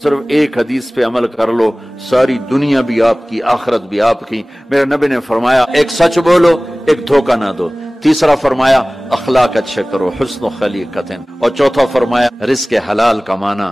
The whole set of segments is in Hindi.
सिर्फ़ एक हदीस पे अमल कर लो, सारी दुनिया भी आपकी, आखरत भी आपकी। मेरे नबी ने फरमाया, एक सच बोलो, एक धोखा ना दो। तीसरा फरमाया, अखलाक अच्छे करो, हुस्न खली कतन और चौथा फरमाया, रिस्क हलाल कमाना,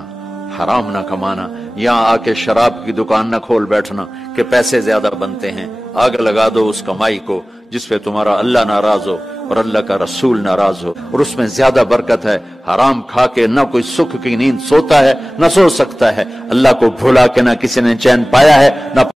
हराम ना कमाना। यहाँ आके शराब की दुकान न खोल बैठना कि पैसे ज़्यादा बनते हैं। आग लगा दो उस कमाई को जिसपे तुम्हारा अल्लाह नाराज़ हो। और अल्लाह का रसूल नाराज़ हो और उसमें ज़्यादा बरकत है। हराम खा के ना कोई सुख की नींद सोता है, ना सो सकता है। अल्लाह को भुला के ना किसी ने चैन पाया है, ना